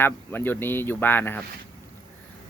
ครับวันหยุดนี้อยู่บ้านนะครับ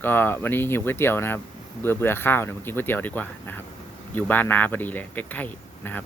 ก็วันนี้หิวก๋วยเตี๋ยวนะครับ เบื่อเบื่อข้าวเนี่ยมากินก๋วยเตี๋ยวดีกว่านะครับ อยู่บ้านน้าพอดีเลยใกล้ๆนะครับ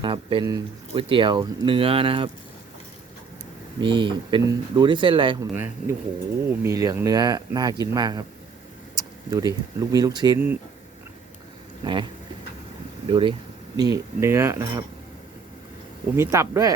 นะครับ เป็นก๋วยเตี๋ยวเนื้อนะครับ มีเป็นดูที่เส้นอะไรผมนะนี่โหมีเหลืองเนื้อน่ากินมากครับ ดูดิลูกมีลูกชิ้นไหนดูดินี่เนื้อนะครับโอ้มีตับด้วย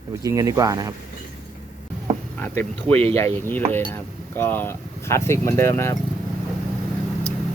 เดี๋ยวไปกินกันดีกว่านะครับ มาเต็มถ้วยใหญ่ๆอย่างนี้เลยนะครับ ก็คลาสสิกเหมือนเดิมนะครับ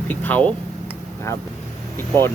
พริกเผานะครับพริกป่น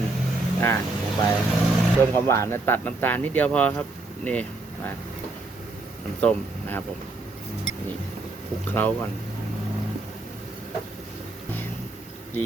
อ่าลงไปเพิ่มความหวานนะตัดน้ำตาลนิดเดียวพอครับ นี่มาน้ำส้มนะครับผมนี่คลุกเคล้าก่อน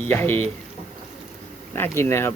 ใหญ่ๆน่ากินนะครับ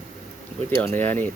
ก๋วยเตี๋ยวเนื้อนี่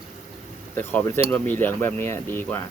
แต่ขอเป็นเส้นบะหมี่เหลืองแบบนี้ดีกว่า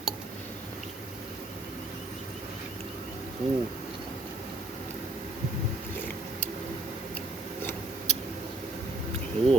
อู้อู้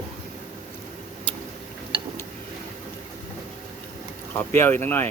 ขอเปรี้ยวอีกนิดหน่อย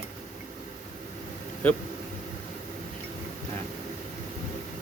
ฮึบ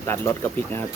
ตัดรสกับพริกนะครับ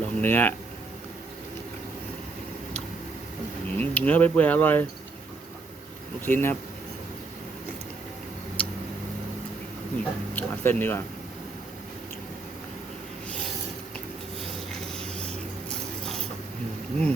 ลองเนื้อ เนื้อไปเปื่อยอร่อย ลูกชิ้นนะครับ อื มาเส้นดีกว่าอืมอืม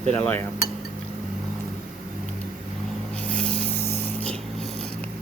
เส้นอร่อยครับ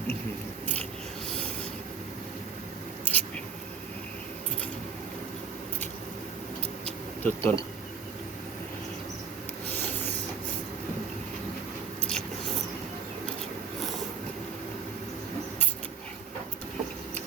อื้อหือสุดๆ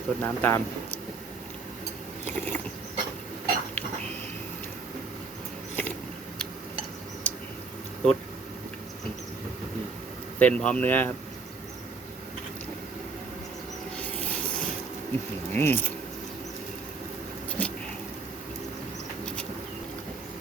รดน้ำตามตุดเส้นพร้อมเนื้อครับอ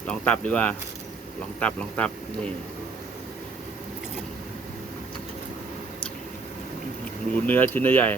ลองตับดีกว่า ลองตับ ลองตับ นี่ดูเนื้อชิ้นใหญ่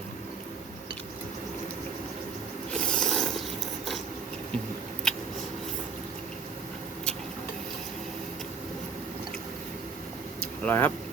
อร่อยครับ